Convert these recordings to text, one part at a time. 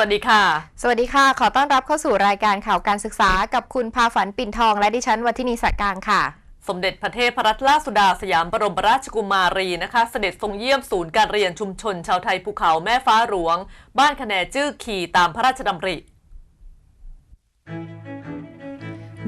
วัสดีค่ะ สวัสดีค่ะ ขอต้อนรับเข้าสู่รายการข่าวการศึกษากับคุณพาฝันปิ่นทองและดิฉันวัทินีสักการค่ะ สมเด็จพระเทพรัตนราชสุดาสยามบรมราชกุมารีนะคะ เสด็จทรงเยี่ยมศูนย์การเรียนชุมชนชาวไทยภูเขาแม่ฟ้าหลวง บ้านคะแนจื้อขี่ตามพระราชดำริ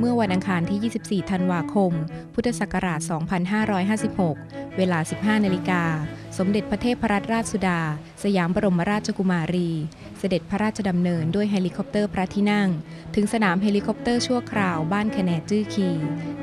เมื่อวันอังคารที่ 24 ธันวาคม พุทธศักราช 2556 เวลา 15 นาฬิกา สมเด็จพระเทพรัตนราชสุดา สยามบรมราชกุมารี เสด็จพระราชดำเนินด้วยเฮลิคอปเตอร์พระที่นั่ง ถึงสนามเฮลิคอปเตอร์ชั่วคราวบ้านคะแนจื้อคี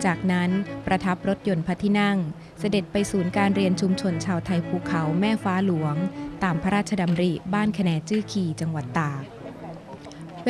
จากนั้นประทับรถยนต์พระที่นั่ง เสด็จไปศูนย์การเรียนชุมชนชาวไทยภูเขาแม่ฟ้าหลวง ตามพระราชดำริบ้านคะแนจื้อคีจังหวัดตาก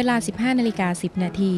เวลา 15นาฬิกา10 นาที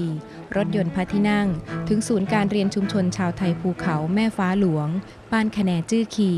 รถยนต์พระที่นั่ง ถึงศูนย์การเรียนชุมชนชาวไทยภูเขาแม่ฟ้าหลวง บ้านคะแนจื้อคี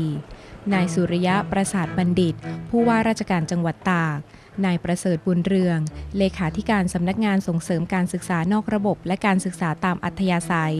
นายสุริยะประสาทบัณฑิต ผู้ว่าราชการจังหวัดตาก นายประเสริฐบุญเรือง เลขาธิการสำนักงานส่งเสริมการศึกษานอกระบบ และการศึกษาตามอัธยาศัย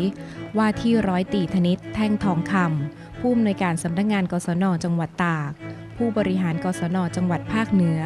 ว่าที่ร้อยตีธนิตแท่งทองคำผู้อำนวยการสำนักงานกศนจังหวัดตาก ผู้บริหารกศนจังหวัดภาคเหนือ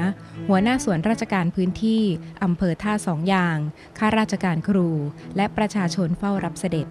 หัวหน้าส่วนราชการพื้นที่ อำเภอท่าสองอย่าง ข้าราชการครู และประชาชนเฝ้ารับเสด็จ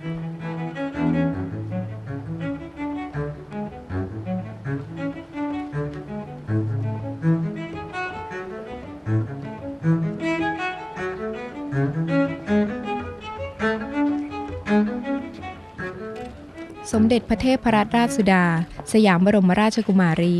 สมเด็จพระเทพรัตนราชสุดา สยามบรมราชกุมารี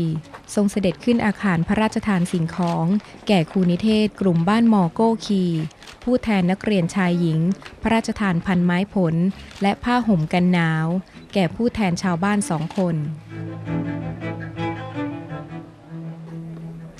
ทรงเสด็จขึ้นอาคารพระราชทานสิ่งของ แก่ครูนิเทศกลุ่มบ้านมอโก้คี ผู้แทนนักเรียนชายหญิง พระราชทานพันไม้ผล และผ้าห่มกันหนาว แก่ผู้แทนชาวบ้านสองคน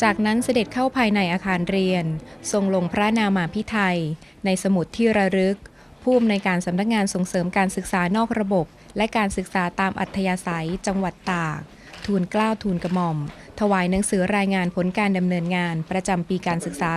จากนั้นเสด็จเข้าภายในอาคารเรียน ทรงลงพระนามาพิไทย ในสมุดที่ระลึกผู้อำนวยการสำนักงานส่งเสริมการศึกษานอกระบบ และการศึกษาตามอัธยาศัยจังหวัดตาก ทูลเกล้าทูลกระหม่อม ถวายหนังสือรายงานผลการดำเนินงานประจำปีการศึกษา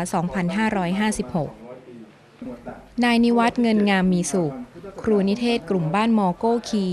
2556 นายนิวัฒน์เงินงามมีสุข ครูนิเทศกลุ่มบ้านมอโก้คี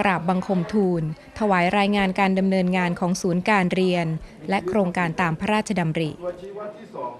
กราบบังคมทูล ถวายรายงานการดำเนินงานของศูนย์การเรียน และโครงการตามพระราชดำริตัวชี้วัดที่สอง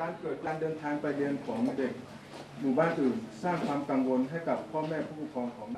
การเกิดการเดินทางไปเรียนของเด็กหมู่บ้านอื่นสร้างความกังวลให้กับพ่อแม่ผู้ปกครองของ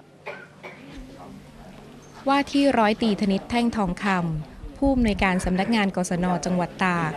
ว่าที่ร้อยตีธนิตแท่งทองคำผู้อำนวยการสำนักงานกศนจังหวัดตาก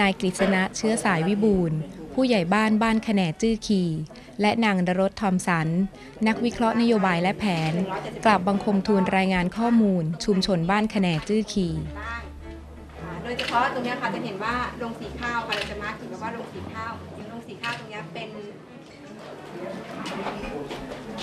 นายกฤษณะเชื้อสายวิบูลผู้ใหญ่บ้านบ้านคะแนจื้อคี และนางดรสทอมสัน นักวิเคราะห์นโยบายและแผน กลับบังคมทูลรายงานข้อมูล ชุมชนบ้านคะแนจื้อคีโดยเฉพาะตรงนี้ค่ะจะเห็นว่าโรงสีข้าวค่ะเราจะมาร์ถึงว่าโรงสีข้าวโรงสีข้าวตรงนี้เป็น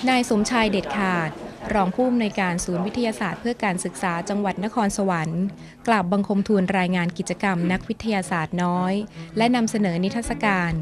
นายสมชายเด็ดขาด รองผู้อำนวยการศูนย์วิทยาศาสตร์เพื่อการศึกษาจังหวัดนครสวรรค์ กล่าวบังคมทูลรายงานกิจกรรมนักวิทยาศาสตร์น้อย และนำเสนอนิทรรศการ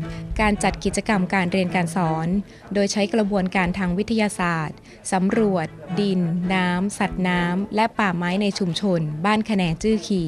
การจัดกิจกรรมการเรียนการสอน โดยใช้กระบวนการทางวิทยาศาสตร์สำรวจ ดิน น้ำสัตว์น้ำและป่าไม้ในชุมชน บ้านคะแนจื้อคี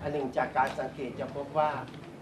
อันหนึ่งจากการสังเกตจะพบว่า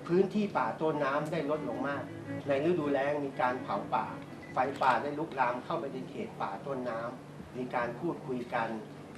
พื้นที่ป่าต้นน้ำได้ลดลงมาก ในฤดูแล้งมีการเผาป่า ไฟป่าได้ลุกลามเข้าไปในเขตป่าต้นน้ำมีการพูดคุยกัน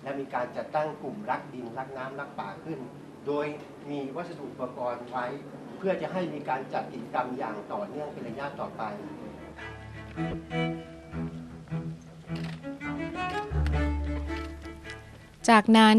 และมีการจัดตั้งกลุ่มรักดินรักน้ำรักป่าขึ้น โดยมีวัสดุอุปกรณ์ไว้ เพื่อจะให้มีการจัดกิจกรรมอย่างต่อเนื่องเป็นระยะต่อไปจากนั้น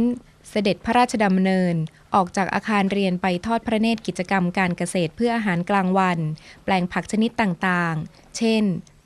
เสด็จพระราชดำเนินออกจากอาคารเรียนไปทอดพระเนตรกิจกรรมการเกษตรเพื่ออาหารกลางวัน แปลงผักชนิดต่างๆ เช่น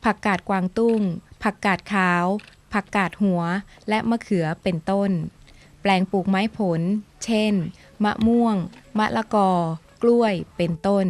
ผักกาดกวางตุ้ง ผักกาดขาว ผักกาดหัว และมะเขือเป็นต้น แปลงปลูกไม้ผล เช่น มะม่วง มะละกอ กล้วย เป็นต้น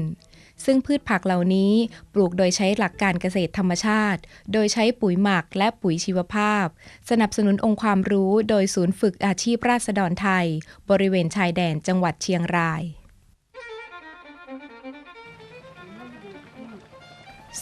ซึ่งพืชผักเหล่านี้ปลูกโดยใช้หลักการเกษตรธรรมชาติ โดยใช้ปุ๋ยหมักและปุ๋ยชีวภาพ สนับสนุนองค์ความรู้โดยศูนย์ฝึกอาชีพราษฎรไทย บริเวณชายแดนจังหวัดเชียงราย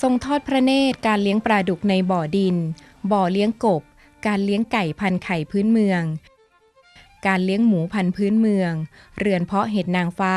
ทรงทอดพระเนตรการเลี้ยงปลาดุกในบ่อดิน บ่อเลี้ยงกบ การเลี้ยงไก่พันไข่พื้นเมือง การเลี้ยงหมูพันพื้นเมือง เรือนเพาะเห็ดนางฟ้า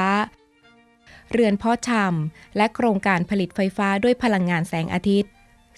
เรือนเพาะชำและโครงการผลิตไฟฟ้าด้วยพลังงานแสงอาทิตย์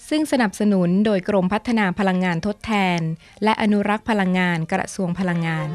ซึ่งสนับสนุนโดยกรมพัฒนาพลังงานทดแทน และอนุรักษ์พลังงานกระทรวงพลังงาน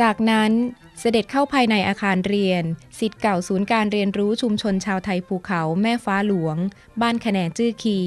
จากนั้น เสด็จเข้าภายในอาคารเรียนสิทธิ์เก่าศูนย์การเรียนรู้ชุมชนชาวไทยภูเขาแม่ฟ้าหลวง บ้านแขนงจื้อคี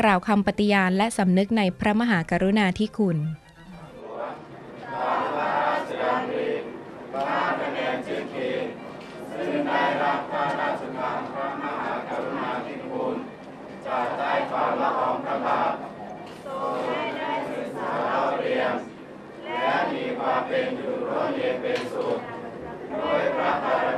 กล่าวคำปฏิญาณและสำนึกในพระมหากรุณาธิคุณ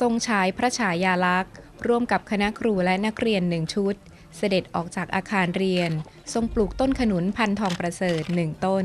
ทรงฉายพระฉายาลักษณ์ ร่วมกับคณะครูและนักเรียนหนึ่งชุด เสด็จออกจากอาคารเรียน ทรงปลูกต้นขนุนพันทองประเสริฐหนึ่งต้น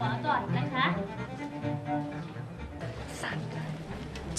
ขอก่อนนะคะ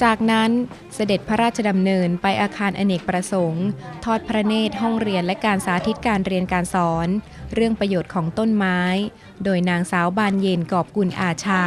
จากนั้นเสด็จพระราชดำเนินไปอาคารอเนกประสงค์ ทอดพระเนตรห้องเรียนและการสาธิตการเรียนการสอน เรื่องประโยชน์ของต้นไม้ โดยนางสาวบานเย็นกอบกุลอาชา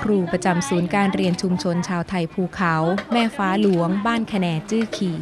ครูประจำศูนย์การเรียนชุมชนชาวไทยภูเขา แม่ฟ้าหลวง บ้านแขนจื้อขี่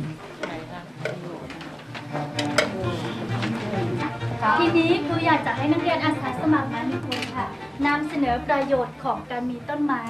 ทีนี้ครูอยากจะให้นักเรียนอาสาสมัครมาหนึ่งคนค่ะนำเสนอประโยชน์ของการมีต้นไม้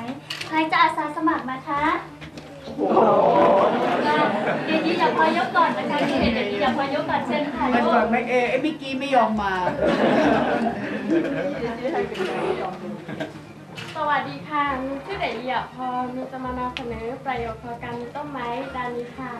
ใครจะอาสาสมัครมาคะเดี๋ยวนี้อย่าพอยกก่อนนะคะเดี๋ยวนี้อย่าพอยกก่อนเชิญค่ะมันลูก่อกนไม่เอไอ้เมื่อกี้ไม่ยอมมาส วัสดีค่ะนูชื่อเด็กหยพรหนูจะมานำเสนอประโยชน์ขอการมีต้นไม้ดานี้ค่ะ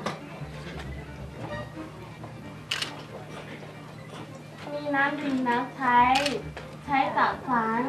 มีน้ำดื่มน้ำใช้ ใช้สระสาง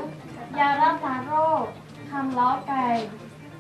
ยารักษาโรคทำล้อไก่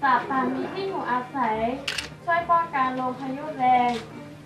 ปราบปามีที่อยู่อาศัย ช่วยป้องกันลมพายุแรง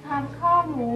ทำข้อหมู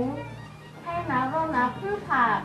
ให้น้ำร่มน้ำพืชผัก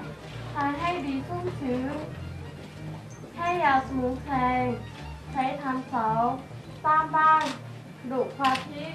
ทานให้ดีชุ่มชื้นให้ยาสมุนไพร ช้ทำเสาสร้างบ้านดุพาทิต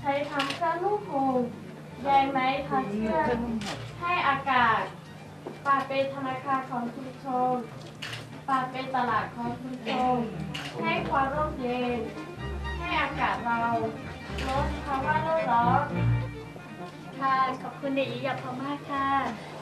ใช้ทำเครื่องนุ่งห่มใยไม้ทาเชือกให้อากาศป่าเป็นธนาคารของชุมชนป่าเป็นตลาดของชุมชนให้ความร่มเย็น ให้อากาศเราลดภาวะโลกร้อนค่ะขอบคุณเด็กหญิงหยาพอมากค่ะ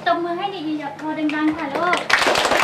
ตบมือให้เด็กหญิงหยาพอดังๆค่ะลูกค่ะ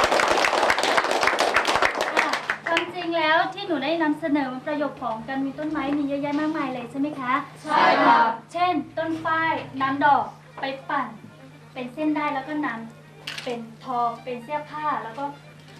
ความ จริงแล้วที่หนูได้นำเสนอประโยชน์ของการมีต้นไม้มีเยอะแยะมากมายเลยใช่ไหมคะใช่ค่ะเช่น ต้นฝ้ายน้ำดอกไปปั่น เป็นเส้นได้แล้วก็นำเป็นทอเป็นเสื้อผ้าแล้วก็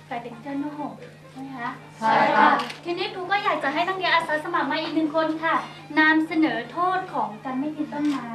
กลายเป็นเครื่องนุ่งห่มใช่ไหมคะใช่ค่ะ ทีนี้ครูก็อยากจะให้นักเรียนอาสาสมัครมาอีกหนึ่งคนค่ะนำเสนอโทษของการไม่มีต้นไม้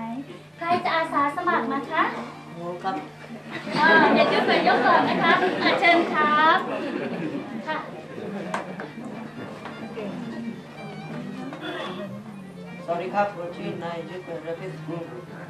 ใครจะอาสาสมัครมาคะอ่าอย่าดื้อไปยกก่อนนะคะอะเชิญครับ สวัสดีครับผมชื่อนายยุทธเป็นระเบิดกรุง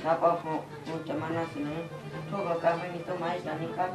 นาปหกผมจะมานำเสนอโทษของการไม่มีต้นไม้ชนิดครับ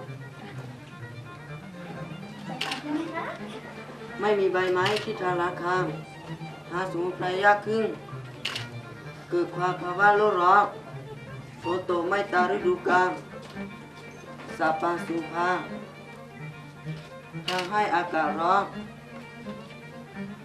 ไม่มีใบไม้ที่ทาราคาหาสมุนไพรยากขึ้น เกิดความภาวะโลกร้อนฝนตกไม่ตามฤดูกาลสาปานสูพาทำให้อากาศร้อน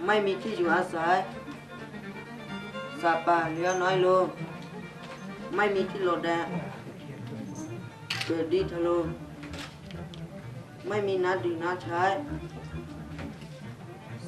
ไม่มีที่อยู่อาศัย สัตว์ป่าเหลือน้อยลง ไม่มีที่หลบแดเกิดดีทะลุไม่มีน้ำดื่มน้ำใช้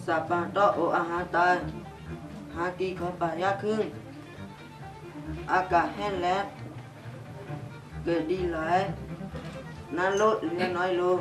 สัตว์ป่าต้องออาหารตายหากินขอป่ายากขึ้น อากาศแห้งแล้งเกิดดีหลายน้ำลดเหลือน้อยลง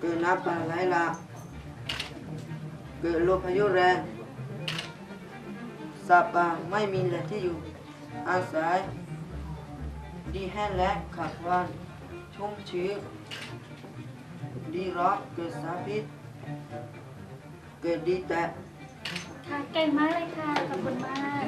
เกิดน้ำป่าไหลหลากเกิดลมพายุแรง สัตว์ป่าไม่มีแหล่งที่อยู่ อาศัย ดีแห้งและขาดวันชุ่มชื้นดีร้อนเกิดสารพิษ เกิดดีแตกค่ะเก่งมากเลยค่ะ ขอบคุณมาก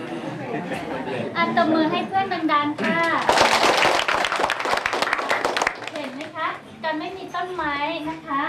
อะตบมือให้เพื่อนดังๆค่ะ เห็นไหมคะ การไม่มีต้นไม้นะคะ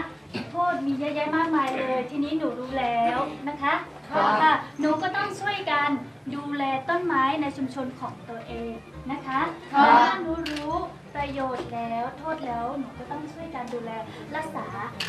โทษมีเยอะแยะมากมายเลย ทีนี้หนูรู้แล้วนะคะ ค่ะหนูก็ต้องช่วยกันดูแลต้นไม้ในชุมชนของตัวเองนะคะเมื่อหนูรู้ประโยชน์แล้วโทษแล้วหนูก็ต้องช่วยกันดูแลรักษา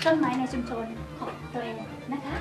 ต้นไม้ในชุมชนของตัวเองนะคะ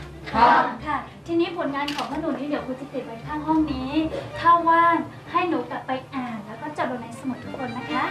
ค่ะทีนี้ผลงานของพวกหนูนี่เดี๋ยวครูจะติดไว้ข้างห้องนี้ ถ้าว่างให้หนูกลับไปอ่าน แล้วก็จดลงในสมุดทุกคนนะคะ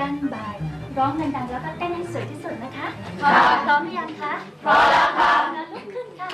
กิ่งก้านใบร้องดังๆแล้วก็เต้นให้สวยที่สุดนะคะพร้อมพร้อมหรือยังคะพร้อมแล้วค่ะงั้นลุกขึ้นค่ะ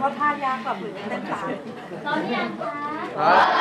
ก็ท่ายากกว่าผืนเต้นตามพร้อมหรือยังคะพร้อม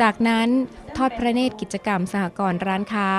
จากนั้นทอดพระเนตรกิจกรรมสหกรณ์ร้านค้า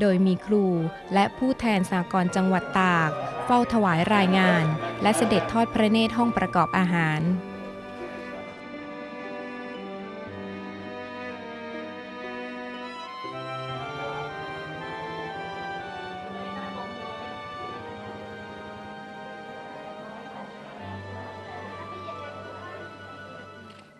โดยมีครูและผู้แทนสหกรณ์จังหวัดตาก เฝ้าถวายรายงาน และเสด็จทอดพระเนตรห้องประกอบอาหาร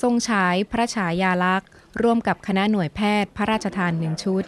ทรงฉายพระฉายาลักษณ์ ร่วมกับคณะหน่วยแพทย์พระราชทานหนึ่งชุด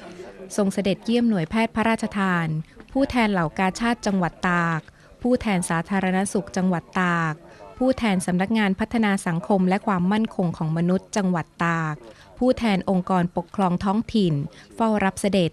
ทรงเสด็จเยี่ยมหน่วยแพทย์พระราชทาน ผู้แทนเหล่ากาชาติจังหวัดตาก ผู้แทนสาธารณสุขจังหวัดตาก ผู้แทนสำนักงานพัฒนาสังคมและความมั่นคงของมนุษย์จังหวัดตาก ผู้แทนองค์กรปกครองท้องถิ่น เฝ้ารับเสด็จ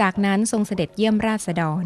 จากนั้นทรงเสด็จเยี่ยมราษฎร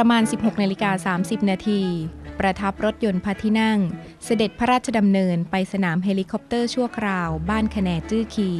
ประมาณ 16นาฬิกา30 นาที ประทับรถยนต์พระที่นั่ง เสด็จพระราชดำเนินไปสนามเฮลิคอปเตอร์ชั่วคราว บ้านคะแนจื้อคี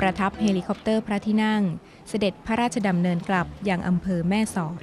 ประทับเฮลิคอปเตอร์พระที่นั่ง เสด็จพระราชดำเนินกลับยังอำเภอแม่สอด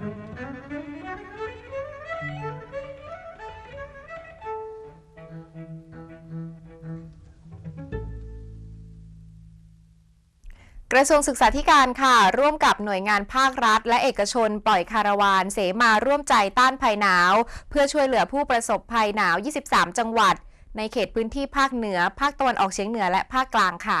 ระทรวงศึกษาธิการค่ะ ร่วมกับหน่วยงานภาครัฐ และเอกชนปล่อยคาราวานเสมาร่วมใจต้านภัยหนาว เพื่อช่วยเหลือผู้ประสบภัยหนาว 23 จังหวัด ในเขตพื้นที่ภาคเหนือ ภาคตะวันออกเฉียงเหนือและภาคกลางค่ะ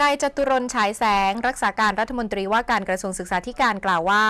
นายจตุรนฉายแสง รักษาการรัฐมนตรีว่าการกระทรวงศึกษาธิการกล่าวว่า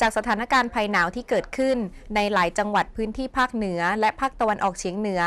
จากสถานการณ์ภัยหนาวที่เกิดขึ้น ในหลายจังหวัดพื้นที่ภาคเหนือ และภาคตะวันออกเฉียงเหนือ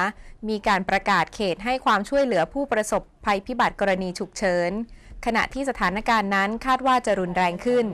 มีการประกาศเขตให้ความช่วยเหลือผู้ประสบภัยพิบัติกรณีฉุกเฉินขณะที่สถานการณ์นั้นคาดว่าจะรุนแรงขึ้น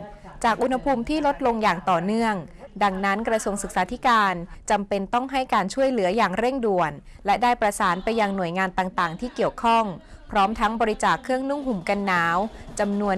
จากอุณหภูมิที่ลดลงอย่างต่อเนื่อง ดังนั้นกระทรวงศึกษาธิการจำเป็นต้องให้การช่วยเหลืออย่างเร่งด่วน และได้ประสานไปยังหน่วยงานต่างๆ ที่เกี่ยวข้อง พร้อมทั้งบริจาคเครื่องนุ่งห่มกันหนาวจำนวน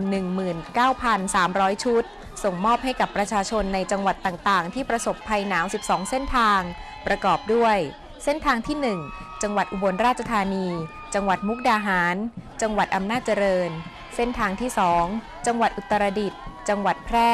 19,300 ชุด ส่งมอบให้กับประชาชนในจังหวัดต่างๆ ที่ประสบภัยหนาว 12 เส้นทาง ประกอบด้วย เส้นทางที่ 1 จังหวัดอุบลราชธานี จังหวัดมุกดาหาร จังหวัดอำนาจเจริญ เส้นทางที่ 2 จังหวัดอุตรดิตถ์จังหวัดแพร่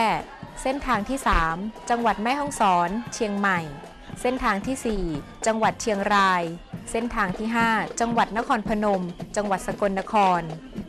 เส้นทางที่ 3 จังหวัดแม่ฮ่องสอน เชียงใหม่ เส้นทางที่ 4 จังหวัดเชียงราย เส้นทางที่ 5 จังหวัดนครพนม จังหวัดสกลนคร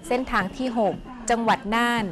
เส้นทางที่ 6 จังหวัดน่าน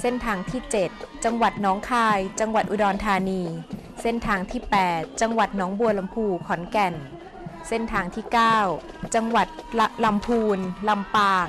เส้นทางที่ 7 จังหวัดหนองคาย จังหวัดอุดรธานี เส้นทางที่ 8 จังหวัดหนองบัวลำพูขอนแก่น เส้นทางที่ 9 จังหวัดลลำพูนลำปาง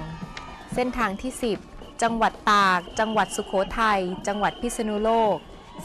เส้นทางที่ 10 จังหวัดตาก จังหวัดสุโขทัย จังหวัดพิษณุโลก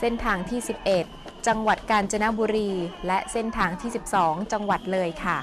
เส้นทางที่ 11 จังหวัดกาญจนบุรี และเส้นทางที่ 12 จังหวัดเลยค่ะ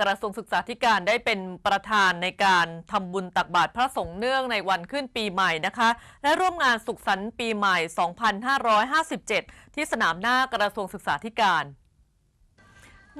กระทรวงศึกษาธิการได้เป็นประธานในการทำบุญตักบาตรพระสงฆ์เนื่องในวันขึ้นปีใหม่นะคะ และร่วมงานสุขสันต์ปีใหม่ 2557 ที่สนามหน้ากระทรวงศึกษาธิการ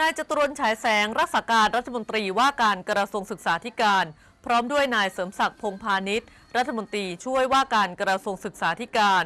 นายจตุรนฉายแสงรักษาการรัฐมนตรีว่าการกระทรวงศึกษาธิการ พร้อมด้วยนายเสริมศักดิ์พงพาณิชย์ รัฐมนตรีช่วยว่าการกระทรวงศึกษาธิการ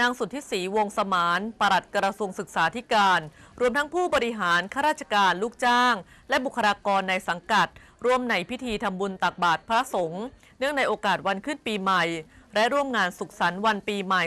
นางสุทธิศรีวงศ์สมานปลัดกระทรวงศึกษาธิการ รวมทั้งผู้บริหารข้าราชการลูกจ้าง และบุคลากรในสังกัด ร่วมในพิธีทำบุญตักบาตรพระสงฆ์เนื่องในโอกาสวันขึ้นปีใหม่ และร่วมงานสุขสันต์วันปีใหม่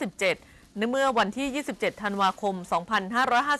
2557 ในเมื่อวันที่ 27 ธันวาคม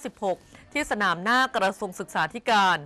2556 ที่สนามหน้ากระทรวงศึกษาธิการ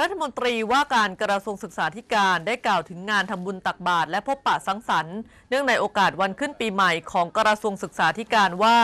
รัฐมนตรีว่าการกระทรวงศึกษาธิการได้กล่าวถึงงานทำบุญตักบาตรและพบปะสังสรรค์เนื่องในโอกาสวันขึ้นปีใหม่ของกระทรวงศึกษาธิการว่า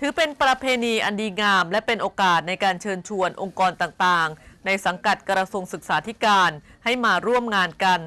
ถือเป็นประเพณีอันดีงาม และเป็นโอกาสในการเชิญชวนองค์กรต่างๆ ในสังกัดกระทรวงศึกษาธิการให้มาร่วมงานกัน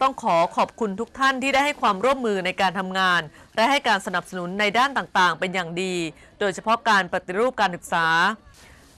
ต้องขอขอบคุณทุกท่านที่ได้ให้ความร่วมมือในการทำงาน และให้การสนับสนุนในด้านต่างๆ เป็นอย่างดี โดยเฉพาะการปฏิรูปการศึกษา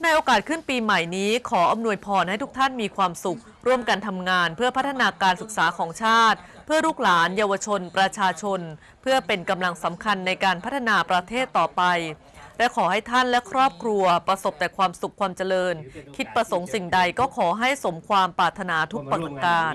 ในโอกาสขึ้นปีใหม่นี้ขออำนวยพรให้ทุกท่านมีความสุข ร่วมกันทำงานเพื่อพัฒนาการศึกษาของชาติ เพื่อลูกหลาน เยาวชน ประชาชน เพื่อเป็นกำลังสำคัญในการพัฒนาประเทศต่อไป และขอให้ท่านและครอบครัวประสบแต่ความสุขความเจริญ คิดประสงค์สิ่งใดก็ขอให้สมความปรารถนาทุกประการ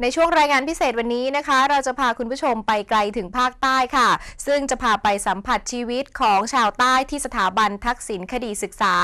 ในช่วงรายงานพิเศษวันนี้นะคะ เราจะพาคุณผู้ชมไปไกลถึงภาคใต้ค่ะ ซึ่งจะพาไปสัมผัสชีวิตของชาวใต้ที่สถาบันทักษิณคดีศึกษา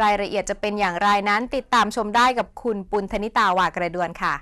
รายละเอียดจะเป็นอย่างไรนั้นติดตามชมได้กับคุณปุณธนิตาวากระดวนค่ะ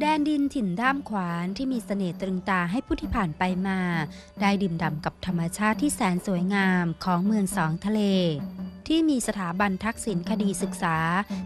แดนดินถิ่นด้ามขวานที่มีเสน่ห์ตรึงตาให้ผู้ที่ผ่านไปมา ได้ดื่มด่ำกับธรรมชาติที่แสนสวยงามของเมืองสองทะเล ที่มีสถาบันทักษิณคดีศึกษา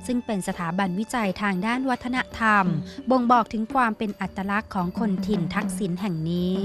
ซึ่งเป็นสถาบันวิจัยทางด้านวัฒนธรรม บ่งบอกถึงความเป็นอัตลักษณ์ของคนถิ่นทักษิณแห่งนี้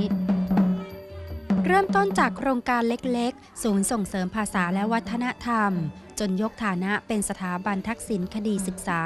เริ่มต้นจากโครงการเล็กๆ ศูนย์ส่งเสริมภาษาและวัฒนธรรม จนยกฐานะเป็นสถาบันทักษิณคดีศึกษา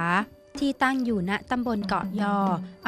ที่ตั้งอยู่ณตำบลเกาะยอ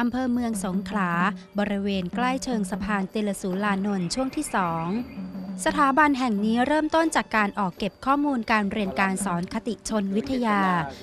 อำเภอเมืองสงขลา บริเวณใกล้เชิงสะพานเตลสูลานนท์ช่วงที่2 สถาบันแห่งนี้เริ่มต้นจากการออกเก็บข้อมูลการเรียนการสอนคติชนวิทยา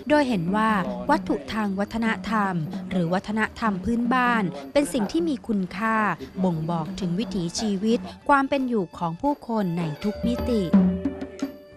โดยเห็นว่าวัตถุทางวัฒนธรรม หรือวัฒนธรรมพื้นบ้าน เป็นสิ่งที่มีคุณค่า บ่งบอกถึงวิถีชีวิต ความเป็นอยู่ของผู้คนในทุกมิติ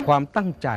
ความตั้งใจ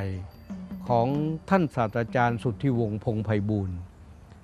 ของท่านศาสตราจารย์สุทธิวงศ์พงไพบูรณ์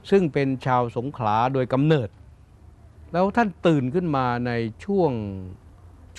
ซึ่งเป็นชาวสงขลาโดยกำเนิด แล้วท่านตื่นขึ้นมาในช่วง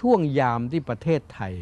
ช่วงยามที่ประเทศไทย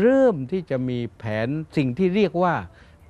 เริ่มที่จะมีแผนสิ่งที่เรียกว่า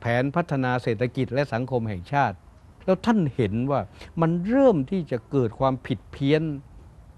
แผนพัฒนาเศรษฐกิจและสังคมแห่งชาติ แล้วท่านเห็นว่ามันเริ่มที่จะเกิดความผิดเพี้ยน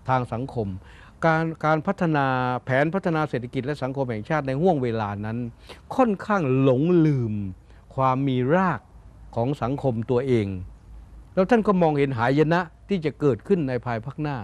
ทางสังคม การการพัฒนาแผนพัฒนาเศรษฐกิจและสังคมแห่งชาติในห่วงเวลานั้น ค่อนข้างหลงลืม ความมีรากของสังคมตัวเอง แล้วท่านก็มองเห็นหายนะที่ที่จะเกิดขึ้นในภายภาคหน้า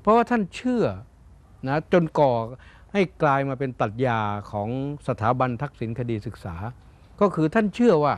เพราะว่าท่านเชื่อ นะจนก่อให้กลายมาเป็นปรัชญาของสถาบันทักษิณคดีศึกษา ก็คือท่านเชื่อว่า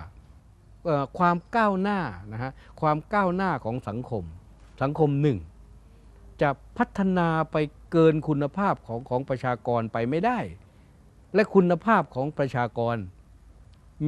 ความก้าวหน้านะฮะความก้าวหน้าของสังคม สังคมหนึ่งจะพัฒนาไปเกินคุณภาพของของประชากรไปไม่ได้ และคุณภาพของประชากร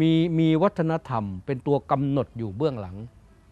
มีมีวัฒนธรรม เป็นตัวกำหนดอยู่เบื้องหลัง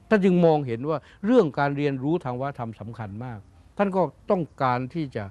ท่านจึงมองเห็นว่าเรื่องการเรียนรู้ทางวัฒนธรรมสำคัญมาก ท่านก็ต้องการที่จะ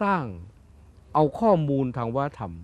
สร้างเอาข้อมูลทางวัฒนธรรม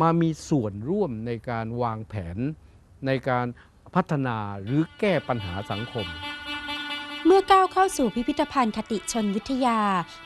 มามีส่วนร่วมในการวางแผนในการพัฒนาหรือแก้ปัญหาสังคม เมื่อก้าวเข้าสู่พิพิธภัณฑ์คติชนวิทยา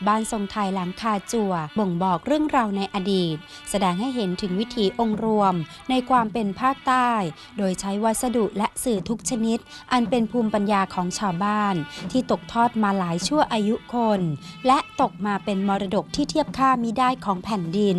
บ้านทรงไทยหลังคาจั่ว บ่งบอกเรื่องราวในอดีต แสดงให้เห็นถึงวิถีองค์รวม ในความเป็นภาคใต้ โดยใช้วัสดุและสื่อทุกชนิด อันเป็นภูมิปัญญาของชาวบ้าน ที่ตกทอดมาหลายชั่วอายุคน และตกมาเป็นมรดกที่เทียบค่ามิได้ของแผ่นดิน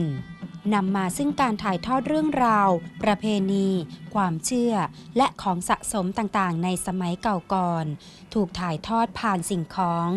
นำมาซึ่งการถ่ายทอดเรื่องราว ประเพณี ความเชื่อ และของสะสมต่างๆ ในสมัยเก่าก่อน ถูกถ่ายทอดผ่านสิ่งของ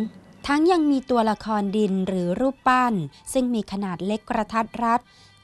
ทั้งยังมีตัวละครดินหรือรูปปั้น ซึ่งมีขนาดเล็กกระทัดรัด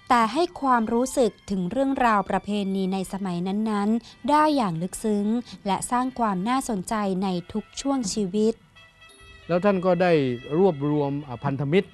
แต่ให้ความรู้สึกถึงเรื่องราวประเพณีในสมัยนั้นๆ ได้อย่างลึกซึ้ง และสร้างความน่าสนใจในทุกช่วงชีวิต แล้วท่านก็ได้รวบรวมพันธมิตร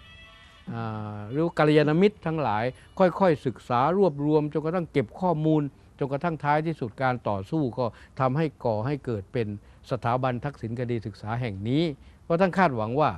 หรือกัลยาณมิตรทั้งหลาย ค่อยๆ ศึกษารวบรวมจนกระทั่งเก็บข้อมูลจนกระทั่งท้ายที่สุดการต่อสู้ก็ทำให้ก่อให้เกิดเป็นสถาบันทักษิณคดีศึกษาแห่งนี้ เพราะท่านคาดหวังว่า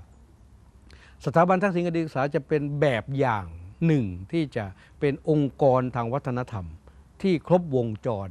สถาบันทักษิณคดีศึกษาจะเป็นแบบอย่างหนึ่งที่จะเป็นองค์กรทางวัฒนธรรม ที่ครบวงจร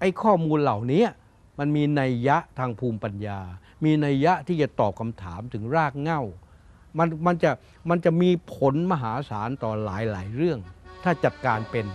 ไอ้ข้อมูลเหล่านี้มันมีนัยยะทางภูมิปัญญา มีนัยยะที่จะตอบคำถามถึงรากเหง้า มันมันจะมันจะมีผลมหาศาลต่อหลายหลายๆเรื่อง ถ้าจัดการเป็น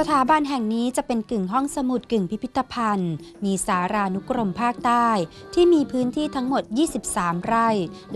สถาบันแห่งนี้จะเป็นกึ่งห้องสมุดกึ่งพิพิธภัณฑ์ มีสารานุกรมภาคใต้ ที่มีพื้นที่ทั้งหมด 23 ไร่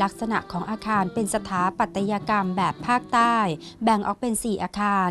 ลักษณะของอาคารเป็นสถาปัตยกรรมแบบภาคใต้ แบ่งออกเป็น 4 อาคาร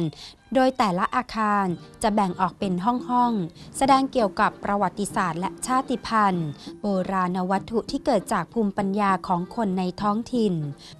โดยแต่ละอาคารจะแบ่งออกเป็นห้องๆ แสดงเกี่ยวกับประวัติศาสตร์และชาติพันธุ์ โบราณวัตถุที่เกิดจากภูมิปัญญาของคนในท้องถิ่น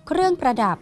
เครื่องประดับ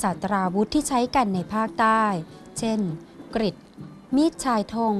ศาสตราวุธที่ใช้กันในภาคใต้ เช่น กริด มีดชายธง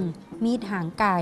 มีดหางไก่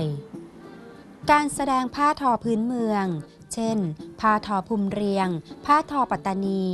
การแสดงผ้าทอพื้นเมือง เช่น ผ้าทอภูมิเรียง ผ้าทอปัตตานี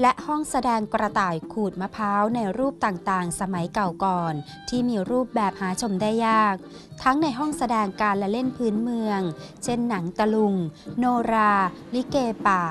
และห้องแสดงกระต่ายขูดมะพร้าวในรูปต่างๆ สมัยเก่าก่อน ที่มีรูปแบบหาชมได้ยาก ทั้งในห้องแสดงการละเล่นพื้นเมือง เช่นหนังตะลุง โนรา ลิเกป่า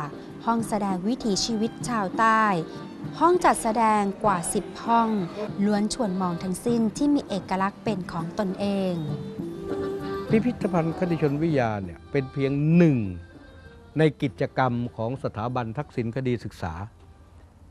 ห้องแสดงวิถีชีวิตชาวใต้ ห้องจัดแสดงกว่า 10 ห้อง ล้วนชวนมองทั้งสิ้นที่มีเอกลักษณ์เป็นของตนเอง พิพิธภัณฑ์คติชนวิทยาเนี่ยเป็นเพียงหนึ่งในกิจกรรมของสถาบันทักษิณคดีศึกษา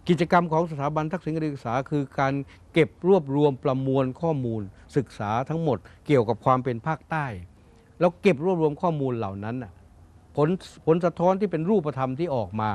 กิจกรรมของสถาบันทักษิณคดีศึกษา คือการเก็บรวบรวมประมวลข้อมูล ศึกษาทั้งหมดเกี่ยวกับความเป็นภาคใต้ แล้วเก็บรวบรวมข้อมูลเหล่านั้นผลผลสะท้อนที่เป็นรูปธรรมที่ออกมา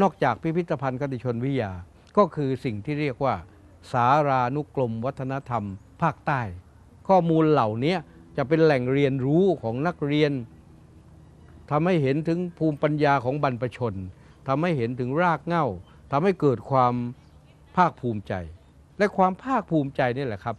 นอกจากพิพิธภัณฑ์คติชนวิทยา ก็คือสิ่งที่เรียกว่า สารานุกรมวัฒนธรรม ภาคใต้ ข้อมูลเหล่านี้จะเป็นแหล่งเรียนรู้ของนักเรียนทำให้เห็นถึงภูมิปัญญาของบรรพชนทำให้เห็นถึงรากเหง้าทำให้เกิดความภาคภูมิใจ และความภาคภูมิใจนี่แหละครับ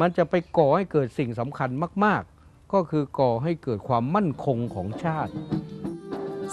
มันจะไปก่อให้เกิดสิ่งสำคัญมาก ๆ ก็คือก่อให้เกิดความมั่นคงของชาติ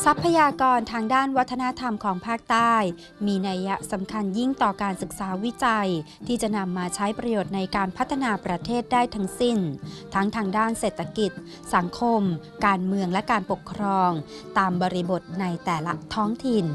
ทรัพยากรทางด้านวัฒนธรรมของภาคใต้ มีนัยยะสำคัญยิ่งต่อการศึกษาวิจัย ที่จะนำมาใช้ประโยชน์ในการพัฒนาประเทศได้ทั้งสิ้น ทั้งทางด้านเศรษฐกิจ สังคม การเมืองและการปกครอง ตามบริบทในแต่ละท้องถิ่น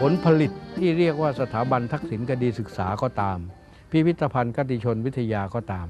ผลผลิตที่เรียกว่าสถาบันทักษิณคดีศึกษาก็ตาม พิพิธภัณฑ์คติชนวิทยาก็ตาม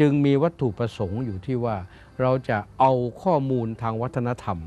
จึงมีวัตถุประสงค์อยู่ที่ว่า เราจะเอาข้อมูลทางวัฒนธรรม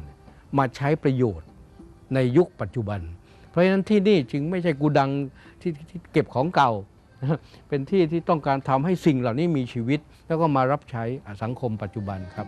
มาใช้ประโยชน์ในยุคปัจจุบัน เพราะฉะนั้นที่นี่จึงไม่ใช่กูดังที่ที่เก็บของเก่า เป็นที่ที่ต้องการทำให้สิ่งเหล่านี้มีชีวิต แล้วก็มารับใช้สังคมปัจจุบันครับ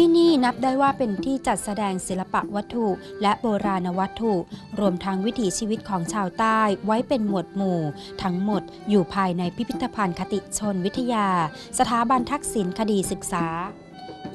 ที่นี่นับได้ว่าเป็นที่จัดแสดงศิลปะวัตถุ และโบราณวัตถุ รวมทั้งวิถีชีวิตของชาวใต้ไว้เป็นหมวดหมู่ ทั้งหมดอยู่ภายในพิพิธภัณฑ์คติชนวิทยา สถาบันทักษิณคดีศึกษา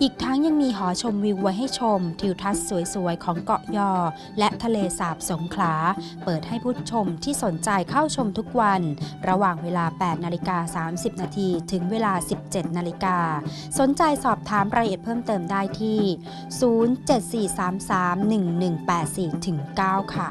อีกทั้งยังมีหอชมวิวไว้ให้ชม ทิวทัศน์สวยๆ ของเกาะยอ และทะเลสาบสงขลา เปิดให้ผู้ชมที่สนใจเข้าชมทุกวัน ระหว่างเวลา 8 นาฬิกา 30 นาทีถึงเวลา 17 นาฬิกา สนใจสอบถามรายละเอียดเพิ่มเติมได้ที่ 074331184-9 ค่ะ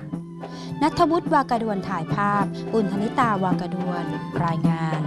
นัทวุฒิวากระดวนถ่ายภาพปุณธนิตาวากระดวน รายงาน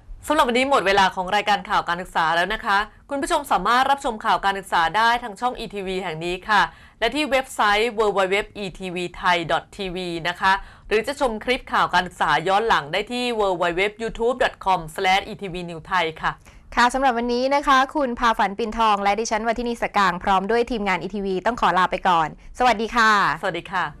สำหรับวันนี้หมดเวลาของรายการข่าวการศึกษาแล้วนะคะ คุณผู้ชมสามารถรับชมข่าวการศึกษาได้ทางช่อง ETV แห่งนี้ค่ะ และที่เว็บไซต์ www.etvthai.tv นะคะ หรือจะชมคลิปข่าวการศึกษาย้อนหลังได้ที่ www.youtube.com/etvnewthai ค่ะค่ะสำหรับวันนี้นะคะ คุณพาฝันปินทองและดิฉันวัทินีสกางพร้อมด้วยทีมงาน ETV ต้องขอลาไปก่อน สวัสดีค่ะ สวัสดีค่ะ